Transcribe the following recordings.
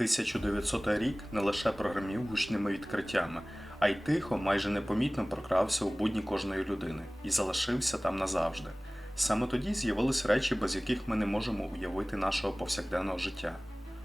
1900 рік не лише програмів гучними відкриттями, а й тихо, майже непомітно прокрався у будні кожної людини і залишився там назавжди. Саме тоді з'явились речі, без яких ми не можемо уявити нашого повсякденного життя.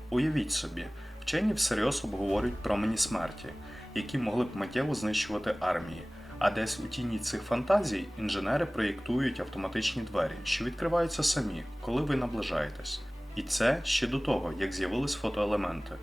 Уявіть собі, вчені всерйоз обговорюють промені смерті, які могли б миттєво знищувати армії. А десь у тіні цих фантазій інженери проєктують автоматичні двері, що відкриваються самі, коли ви наближаєтесь. І це ще до того, як з'явились фотоелементи.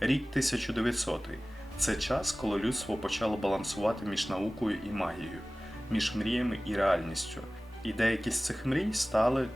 Рік 1900 це час, коли людство почало балансувати між наукою і магією, між мріями і реальністю. І деякі з цих мрій стали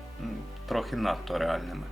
трохи надто реальними.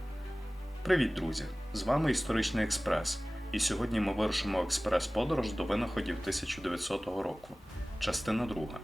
Привіт, друзі! З вами Історичний Експрес. І сьогодні ми вирушимо експрес-подорож до винаходів 1900 року. Частина друга.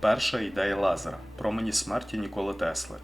Перша ідея лазера промені смерті Ніколи Тесли.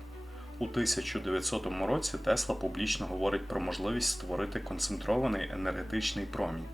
У 1900 році Тесла публічно говорить про можливість створити концентрований енергетичний промінь,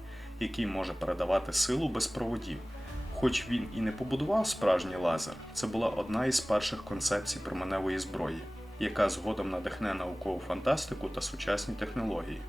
який може передавати силу без проводів. Хоч він і не побудував справжній лазер, це була одна із перших концепцій променевої зброї, яка згодом надихне наукову фантастику та сучасні технології.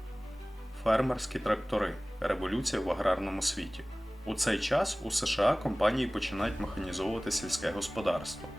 Фермерські трактори революція в аграрному світі. У цей час у США компанії починають механізовувати сільське господарство.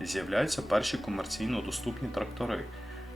З'являються перші комерційно доступні трактори,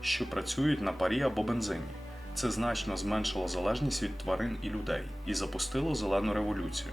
що працюють на парі або бензині. Це значно зменшило залежність від тварин і людей і запустило зелену революцію.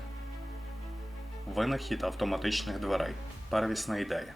Винахід автоматичних дверей. Первісна ідея.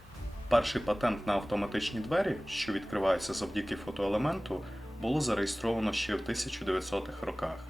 Перший патент на автоматичні двері, що відкриваються завдяки фотоелементу, було зареєстровано ще в 1900-х роках.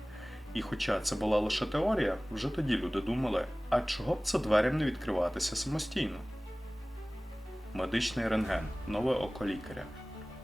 І хоча це була лише теорія, вже тоді люди думали, а чого б це дверям не відкриватися самостійно? Медичний рентген нове око лікаря.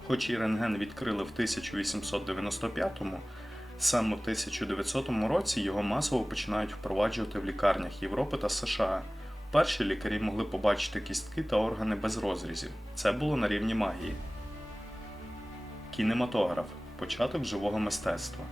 Хоч і рентген відкрили в 1895-му, саме в 1900 році його масово починають впроваджувати в лікарнях Європи та США. Перші лікарі могли побачити кістки та органи без розрізів. Це було на рівні магії. Кінематограф початок живого мистецтва.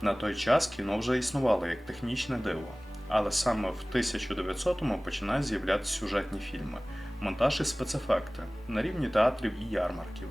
На той час кіно вже існувало як технічне диво, але саме в 1900-му починають з'являтися сюжетні фільми, монтаж і спецефекти на рівні театрів і ярмарків.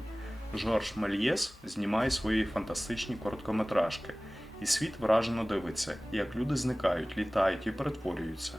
Жорж Мельєс знімає свої фантастичні короткометражки, і світ вражено дивиться, як люди зникають, літають і перетворюються.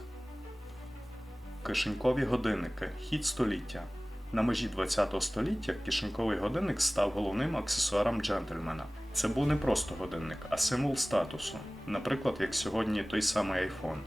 Кишенькові годинники хід століття. На межі ХХ століття кишеньковий годинник став головним аксесуаром джентльмена. Це був не просто годинник, а символ статусу, наприклад, як сьогодні той самий iPhone.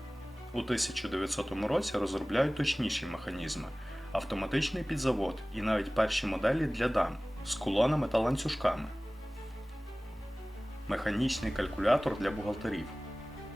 У 1900 році розробляють точніші механізми, автоматичний підзавод і навіть перші моделі для дам з кулонами та ланцюжками. Механічний калькулятор для бухгалтерів.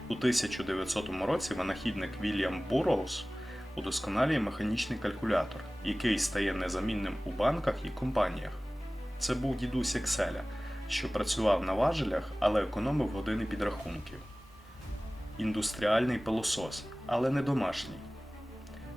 У 1900 році винахідник Вільям Бурроуз удосконалює механічний калькулятор, який стає незамінним у банках і компаніях. Це був дідусь Екселя, що працював на важелях, але економив години підрахунків. Індустріальний пилосос, але не домашній.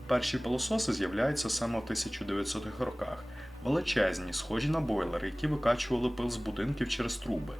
Перші пилососи з'являються саме в 1900-х роках, величезні, схожі на бойлери, які викачували пил з будинків через труби.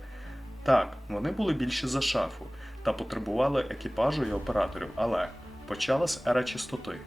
Так, вони були більші за шафу та потребували екіпажу і операторів, але почалась ера чистоти.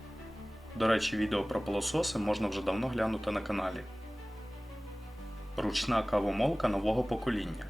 До речі, відео про пилососи можна вже давно глянути на каналі. Ручна кавомолка нового покоління.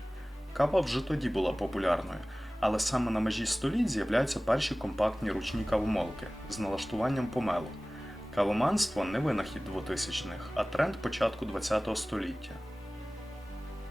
Кава вже тоді була популярною, але саме на межі століть з'являються перші компактні ручні кавомолки з налаштуванням помелу. Кавоманство не винахід 2000-х, а тренд початку ХХ століття.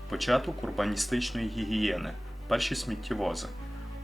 Початок урбаністичної гігієни, перші сміттєвози.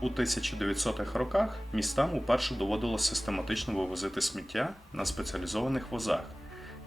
У 1900-х роках містам уперше доводилось систематично вивозити сміття на спеціалізованих возах,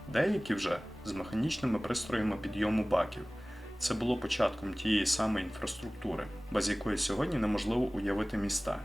деякі вже з механічними пристроями підйому баків. Це було початком тієї самої інфраструктури, без якої сьогодні неможливо уявити міста.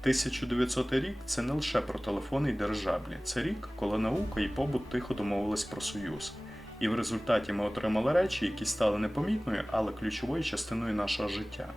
1900 рік це не лише про телефони й дирижаблі, це рік, коли наука і побут тихо домовились про союз. І в результаті ми отримали речі, які стали непомітною, але ключовою частиною нашого життя.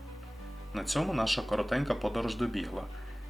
На цьому наша коротенька подорож добігла.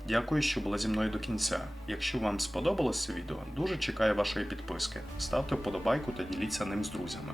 Дякую, що були зі мною до кінця. Якщо вам сподобалось це відео, дуже чекаю вашої підписки. Ставте вподобайку та діліться ним з друзями.